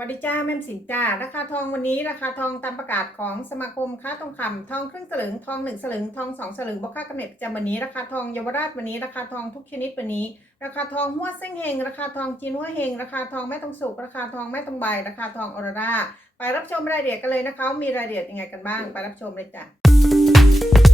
วัสดีจ้าแม่สินจ้าราคาทองวันนี้ราคาทองตามประกาศของสมาคมค้าทองคำทองครึ่งสลึงทองหนึ่งสลึงทองสองสลึงบวกค่ากำเนิดประจำวันนี้ราคาทองเยาวราชวันนี้ราคาทองทุกชนิดวันนี้ ราคาทองหัวเส้นเฮงราคาทองจีนหัวเฮงราคาทองแม่ทองสุกราคาทองแม่ทองใบราคาทองออร่าไปรับชมรายละเอียดกันเลยนะคะมีรายละเอียดยังไงกันบ้าง ไปรับชมเลยจ้า